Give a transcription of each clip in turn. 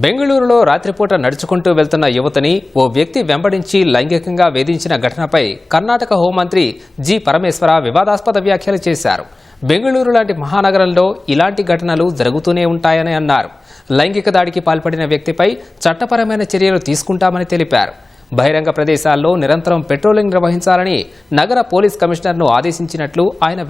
బెంగళూరులో రాత్రిపూట నడుచుకుంటూ వెళ్తున్న యువతిని ఓ వ్యక్తి వెంబడించి లైంగికంగా వేధించిన ఘటనపై కర్ణాటక హోంమంత్రి జి పరమేశ్వర వివాదాస్పద వ్యాఖ్యలు చేశారు. బెంగళూరు లాంటి మహానగరంలో ఇలాంటి ఘటనలు జరుగుతూనే ఉంటాయని అన్నారు. లైంగిక దాడికి పాల్పడిన వ్యక్తిపై చట్టపరమైన చర్యలు తీసుకుంటామని తెలిపారు. బహిరంగ ప్రదేశాల్లో నిరంతరం పెట్రోలింగ్ నిర్వహించాలని నగర పోలీస్ కమిషనర్ను ఆదేశించినట్లు ఆయన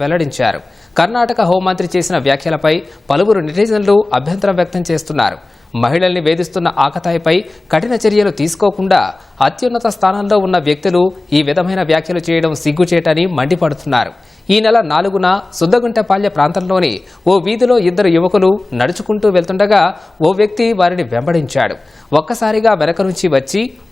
వెల్లడించారు. కర్ణాటక హోంమంత్రి చేసిన వ్యాఖ్యలపై పలువురు నెటిజన్లు అభ్యంతరం వ్యక్తం చేస్తున్నారు. మహిళల్ని వేధిస్తున్న ఆకతాయిపై కఠిన చర్యలు తీసుకోకుండా అత్యున్నత స్థానంలో ఉన్న వ్యక్తులు ఈ విధమైన వ్యాఖ్యలు చేయడం సిగ్గుచేటని మండిపడుతున్నారు. ఈ నెల నాలుగున సుద్దగుంటపాల్య ప్రాంతంలోని ఓ వీధిలో ఇద్దరు యువకులు నడుచుకుంటూ వెళ్తుండగా ఓ వ్యక్తి వారిని వెంబడించాడు. ఒక్కసారిగా వెనక నుంచి వచ్చి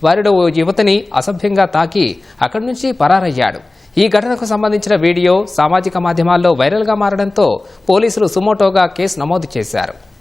వారిలో ఓ యువతిని అసభ్యంగా తాకి అక్కడి నుంచి పరారయ్యాడు. ఈ ఘటనకు సంబంధించిన వీడియో సామాజిక మాధ్యమాల్లో వైరల్గా మారడంతో పోలీసులు సుమోటోగా కేసు నమోదు చేశారు.